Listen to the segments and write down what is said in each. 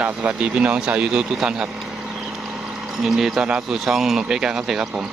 กราบสวัสดีพี่น้องชาว YouTube ทุกท่านครับยินดีต้อนรับสู่ช่องหนุ่มเอกการเกษตรครับผม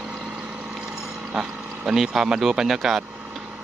อะวันนี้พามาดูบรรยากาศ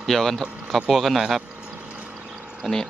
เดี่ยวกันข้าวโพดกันหน่อยครับวันนี้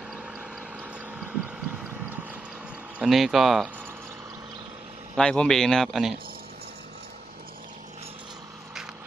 วันนี้ก็ไล่ผมเองนะครับ อันนี้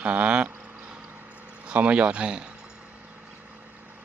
หา เขามาหยอดให้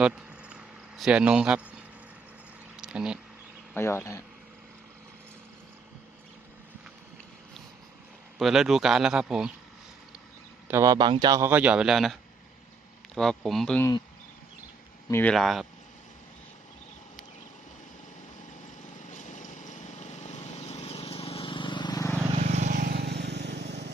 รถเสียนงครับ อันนี้มาหยอดให้ เปิดฤดูกาลแล้วครับ ผม แต่ว่าบางเจ้าเขาก็หยอดไปแล้วนะ แต่ว่าผมเพิ่งมีเวลาครับ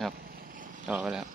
ครับหยอดไปแล้ว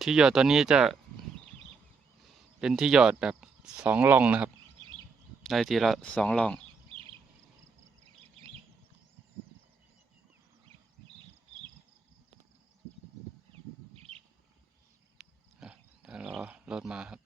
ที่หยอดตัวนี้จะเป็นที่หยอดแบบ สองล่องนะครับ ได้ทีละสองล่อง เดี๋ยวรอรถมาครับ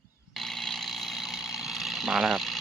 มาแล้วครับครับ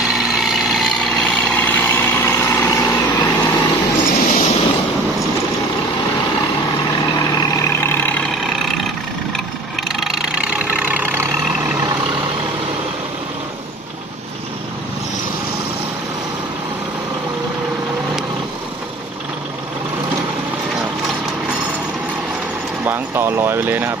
วางต่อลอยไปเลยนะครับ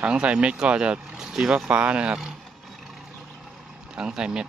ถังใส่เม็ดก็จะสีฟ้าฟ้านะครับถังใส่เม็ด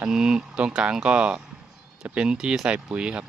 อันตรงกลางก็จะเป็นที่ใส่ปุ๋ยครับ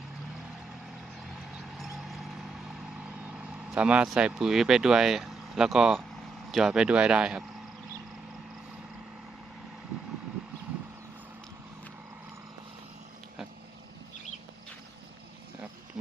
สามารถใส่ปุ๋ยไปด้วย แล้วก็หยอดไปด้วยได้ครับ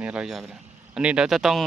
ค รับนี่เราหยอดไปแล้ว อันนี้เดี๋ยวจะต้อง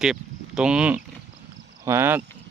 เก็บตรงหัว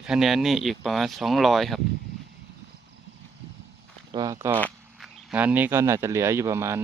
คะแนนนี่อีกประมาณสองรอยครับว่าก็งานนี้ก็น่าจะเหลืออยู่ประมาณ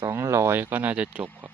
สองรอยก็น่าจะจบครับ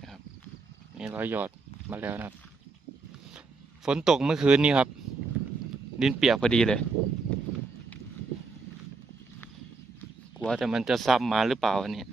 นะครับนี่ร้อยหยอดมาแล้วนะครับ ฝนตกเมื่อคืนนี้ครับ ดินเปียกพอดีเลย กลัวแต่มันจะซ้ำมาหรือเปล่าอันนี้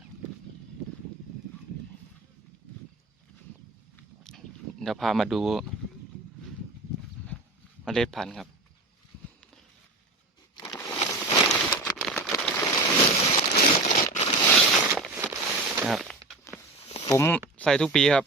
เดี๋ยวพามาดูเมล็ดพันธุ์ครับ นะครับ ผมใส่ทุกปีครับ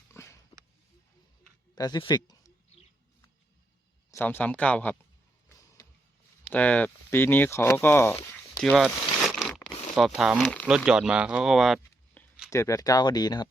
แปซิฟิกสามสามเก้าครับ แต่ปีนี้เขาก็ที่ว่าสอบถามรถหยอดมาเขาก็ว่าเจ็ดแปดเก้าก็ดีนะครับ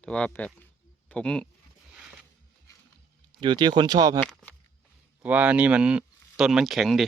แต่ว่าแบบผม อยู่ที่คนชอบครับ เพราะว่านี่มันต้นมันแข็งดิ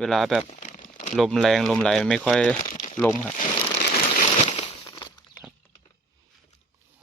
เวลาแบบลมแรงลมไหลไม่ค่อยล้มครับ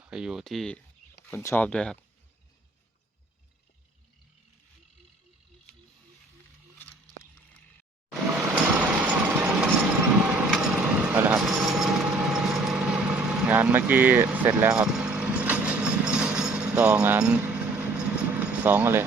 ก็อยู่ที่คนชอบด้วยครับ เอาละครับ งานเมื่อกี้เสร็จแล้วครับ ต่องานสองกันเลย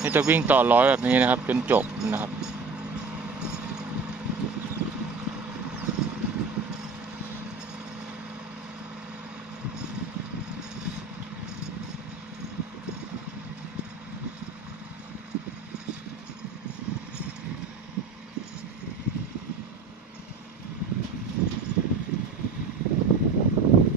นี่จะวิ่งต่อร้อยแบบนี้นะครับ จนจบนะครับ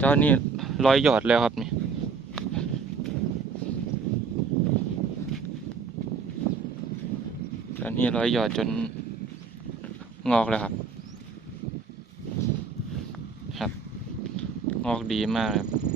เจ้านี่ร้อยหยอดแล้วครับนี่เจ้านี่ร้อยหยอดจนงอกแล้วครับ ครับ งอกดีมากครับ